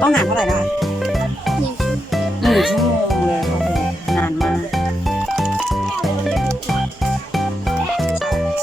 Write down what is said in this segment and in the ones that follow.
ต้องหาเท่าไหร่นะคะหนึ่งชั่วโมงหนึ่งชั่วโมงเลยโอ้โหนานมาก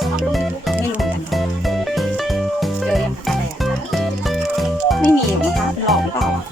เอาลงยูทูบไม่รู้เหมือนกันค่ะเจอยังคะการ์ดแดงไม่มีมั้งคะเป็นหลอกหรือเปล่าอะ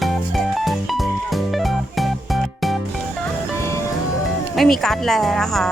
ไม่มีการ์ดแลนะคะ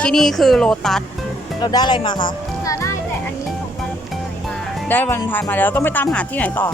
ที่นี่คือโลตัส เราได้อะไรมาคะ จะได้แต่อันนี้ของวันไทยมาได้วันไทายมาแล้วต้องไปตามหาที่ไหนต่อ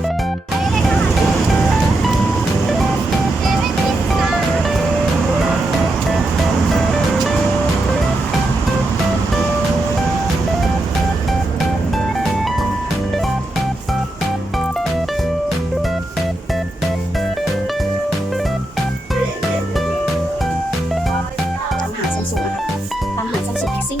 ส่งอาหารตามหาสัตว์สุดซิ่ง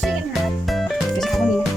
ช่วยกันหาเดี๋ยวจะทำตรงนี้น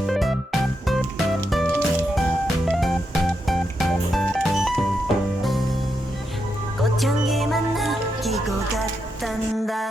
ะ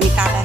มีการอะไร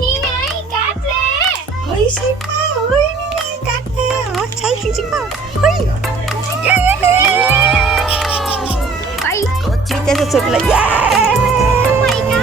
นี่ไงกาเจเฮ้ยใช่ปะ สุดๆเลยเย้ไปกัน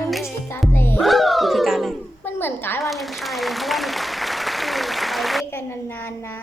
มันไม่ใช่การ์ดเลยมันคือการ์ดอะไรมันเหมือนการ์ดวาเลนไทน์เลยเพราะว่ามันไปด้วยกันนานๆนะ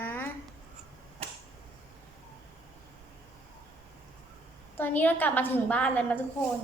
ตอนนี้เรากลับมาถึงบ้านแล้วนะทุกคน